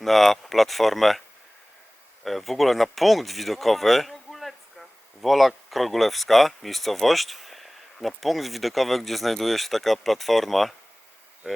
na platformę, e, w ogóle na punkt widokowy. Wola Krogulewska, miejscowość. Na punkt widokowy, gdzie znajduje się taka platforma. E,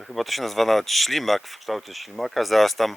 e, chyba to się nazywa nawet ślimak w kształcie ślimaka. Zaraz tam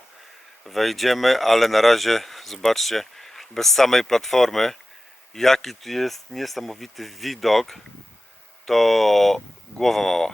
wejdziemy, ale na razie zobaczcie bez samej platformy, jaki tu jest niesamowity widok. To głowa mała.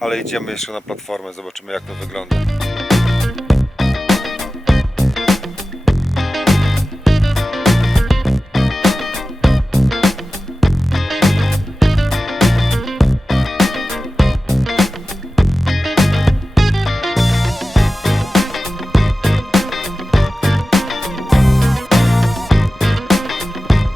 Ale idziemy jeszcze na platformę, zobaczymy jak to wygląda.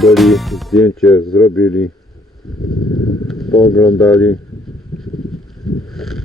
Byli, zdjęcie zrobili, pooglądali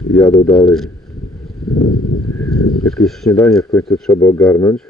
i jadą dalej. Jakieś śniadanie w końcu trzeba ogarnąć,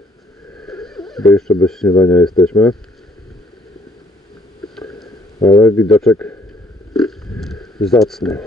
bo jeszcze bez śniadania jesteśmy. Ale widoczek zacny.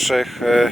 Naszych e,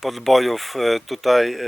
podbojów e, tutaj e,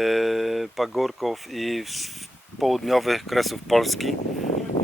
pagórków i z południowych kresów Polski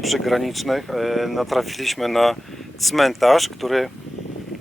przygranicznych natrafiliśmy na cmentarz, który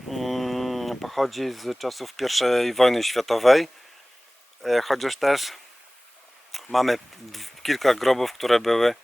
mm, pochodzi z czasów I wojny światowej. Chociaż też mamy kilka grobów, które były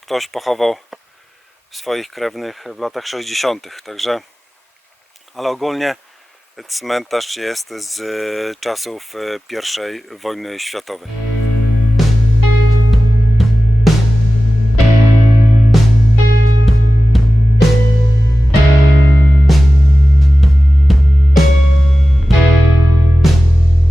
ktoś pochował swoich krewnych w latach 60. Także, ale ogólnie cmentarz jest z czasów e, I wojny światowej.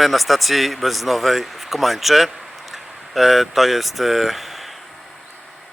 Jesteśmy na stacji benzynowej w Komańczy. E, To jest e,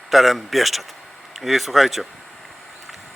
teren Bieszczad. I słuchajcie,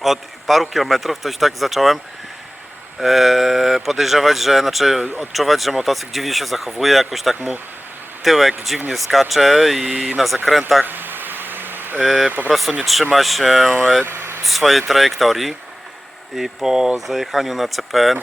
od paru kilometrów to tak zacząłem e, podejrzewać, że znaczy odczuwać, że motocykl dziwnie się zachowuje, jakoś tak mu tyłek dziwnie skacze i na zakrętach po prostu nie trzyma się swojej trajektorii. I po zajechaniu na CPN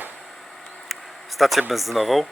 stację benzynową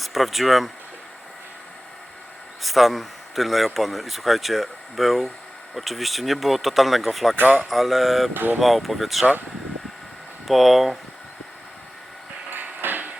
sprawdziłem stan tylnej opony. I słuchajcie, był oczywiście nie było totalnego flaka, ale było mało powietrza. Po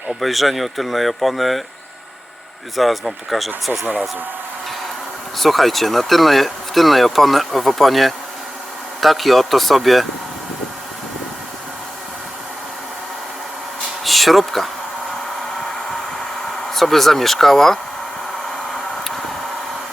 obejrzeniu tylnej opony zaraz wam pokażę co znalazłem. Słuchajcie, na tylnej, w tylnej opony, w oponie taki oto sobie śrubka sobie zamieszkała.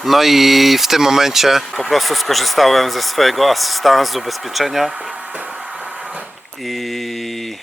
No i w tym momencie po prostu skorzystałem ze swojego asystanta z ubezpieczenia i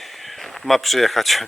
ma przyjechać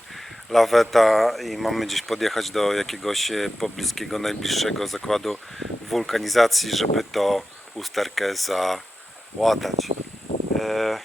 laweta i mamy gdzieś podjechać do jakiegoś e, pobliskiego, najbliższego zakładu wulkanizacji, żeby to usterkę załatać. E,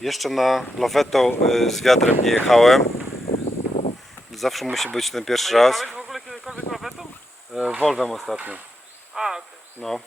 jeszcze na lawetą e, z wiadrem nie jechałem. Zawsze musi być ten pierwszy raz. Jechałeś w ogóle kiedykolwiek lawetą? E, Volvem ostatnio. A, okej. No.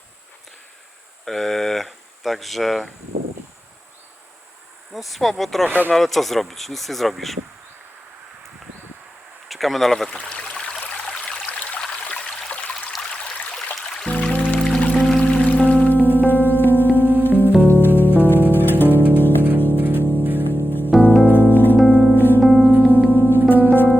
E, także. No słabo trochę, no ale co zrobić? Nic nie zrobisz. Czekamy na lawetę.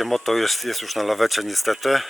Słuchajcie, moto jest, jest już na lawecie niestety. E,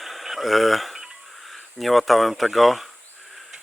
nie łatałem tego,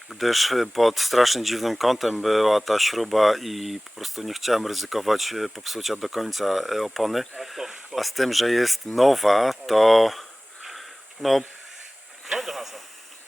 gdyż pod strasznie dziwnym kątem była ta śruba i po prostu nie chciałem ryzykować e, popsucia do końca e, opony. A z tym, że jest nowa, to no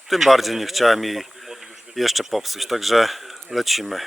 tym bardziej nie chciałem jej jeszcze popsuć. Także lecimy.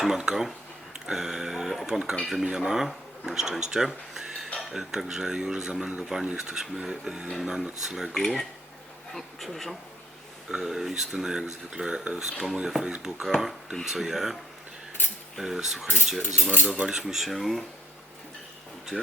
Siemanko. E, oponka wymieniona, na szczęście. E, także już zameldowani jesteśmy e, na noclegu. Przepraszam. E, Justyna jak zwykle e, spamuje Facebooka tym co je. Słuchajcie, zameldowaliśmy się gdzie?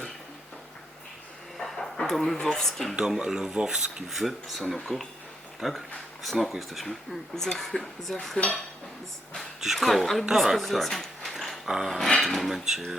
Dom lwowski. Dom Lwowski w Sanoku. Tak? W Sanoku jesteśmy. Zachy... Zachy... Gdzieś Tak, koło. ale blisko tak, tak. A w tym momencie y,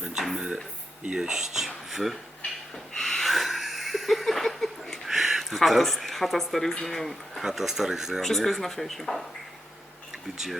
będziemy jeść w. No Chata, teraz chata starych znajomych. chata starych Wszystko znajomych, jest na fejsie. gdzie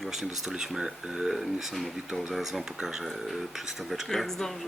właśnie dostaliśmy y, niesamowitą, zaraz wam pokażę y, przystaweczkę. Jak zdąży.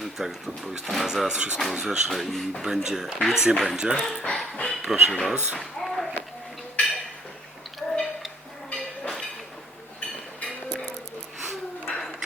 No tak, to bo Justyna zaraz wszystko zesze i będzie, nic nie będzie. Proszę was.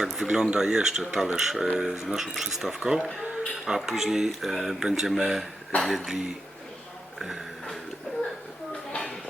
Tak wygląda jeszcze talerz e, z naszą przystawką, a później e, będziemy jedli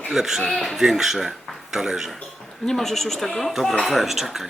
e, lepsze, większe talerze. Nie możesz już tego? Dobra, weź, czekaj.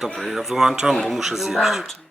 Dobra, ja wyłączam, bo muszę zjeść. Wyłączam.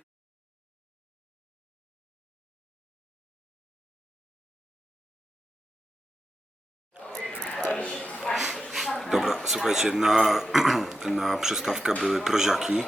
Słuchajcie, na, na przystawkę były proziaki.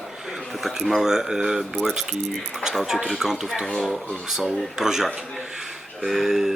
Te takie małe e, bułeczki w kształcie trójkątów to e, są proziaki. E,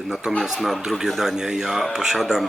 Natomiast na drugie danie ja posiadam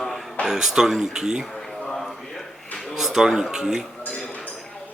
stolniki. Stolniki,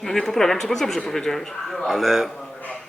No nie poprawiam, czy to dobrze powiedziałeś. ale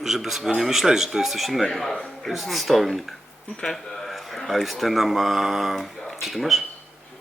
żeby sobie nie myśleć, że to jest coś innego. To jest stolnik. Okej. A Justyna ma... Co ty masz?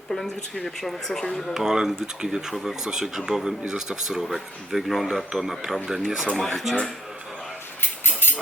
Polędwiczki wieprzowe w sosie grzybowym. polędwiczki wieprzowe w sosie grzybowym i zestaw surówek. Wygląda to naprawdę niesamowicie.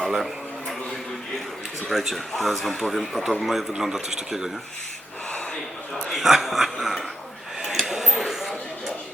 Ale słuchajcie, teraz wam powiem, a to moje wygląda coś takiego, nie?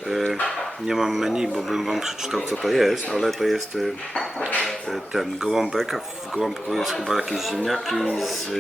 Y, nie mam menu, bo bym wam przeczytał co to jest, ale to jest y, y, ten gołąbek, a w gołąbku jest chyba jakieś ziemniaki z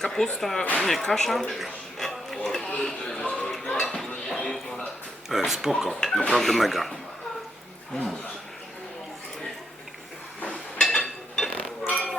Kapusta, nie, kasza. E, spoko, naprawdę mega.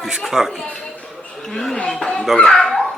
I skwarki. Dobra,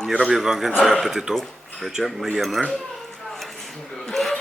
nie robię wam więcej apetytu. Słuchajcie, my jemy.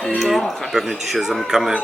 I pewnie dzisiaj zamykamy,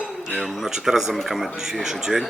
znaczy teraz zamykamy dzisiejszy dzień.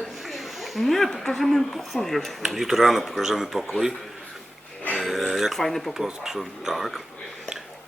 Nie, pokażemy pokój jeszcze. Jutro rano pokażemy pokój. E, jak Fajny pokój. posprząt- tak.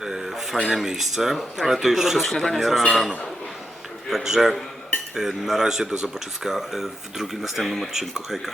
E, fajne miejsce, Tak, ale to już wszystko śniadania pewnie są super. rano. Także e, na razie do zobaczyska e, w drugim, następnym odcinku. Hejka.